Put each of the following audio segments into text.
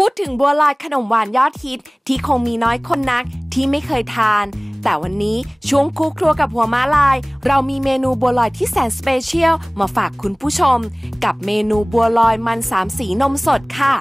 พูดถึงบัวลอยขนมหวานยอดฮิตที่คงมีน้อยคนนักที่ไม่เคยทาน แต่วันนี้ช่วงคู่ครัวกับหัวม้าลาย เรามีเมนูบัวลอยที่แสน special มาฝากคุณผู้ชม กับเมนูบัวลอยมันสามสีนมสดค่ะ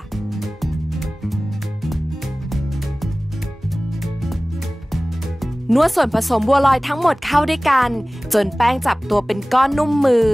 นวดส่วนผสมบัวลอยทั้งหมดเข้าด้วยกัน จนแป้งจับตัวเป็นก้อนนุ่มมือ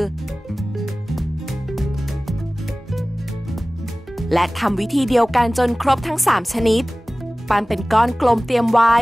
และทำวิธีเดียวกันจนครบทั้ง 3 ชนิด ปั้นเป็นก้อนกลมเตรียมไว้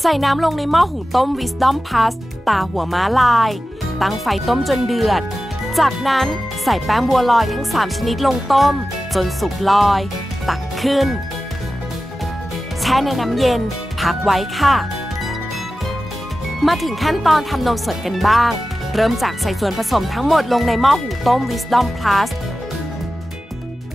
ใส่น้ำลงในหม้อหุงต้ม Wisdom Plus ตาหัวม้าลาย ตั้งไฟต้มจนเดือด จากนั้นใส่แป้งบัวลอยทั้ง 3 ชนิดลงต้ม จนสุกลอย ตักขึ้น แช่ในน้ำเย็น พักไว้ค่ะ มาถึงขั้นตอนทำนมสดกันบ้าง เริ่มจากใส่ส่วนผสมทั้งหมดลงในหม้อหุงต้ม Wisdom Plus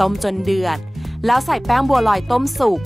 ต้มจนเดือด แล้วใส่แป้งบัวลอยต้มสุก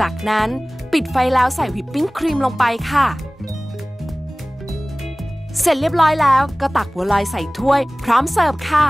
จากนั้นปิดไฟแล้วใส่วิปปิ้งครีมลงไปค่ะ เสร็จเรียบร้อยแล้วก็ตักบัวลอยใส่ถ้วย พร้อมเสิร์ฟค่ะ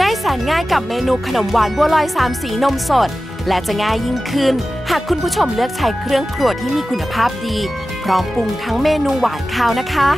ง่ายแสนง่ายกับเมนูขนมหวานบัวลอยสามสีนมสด และจะง่ายยิ่งขึ้น หากคุณผู้ชมเลือกใช้เครื่องครัวที่มีคุณภาพดี พร้อมปรุงทั้งเมนูหวานข้าวนะคะ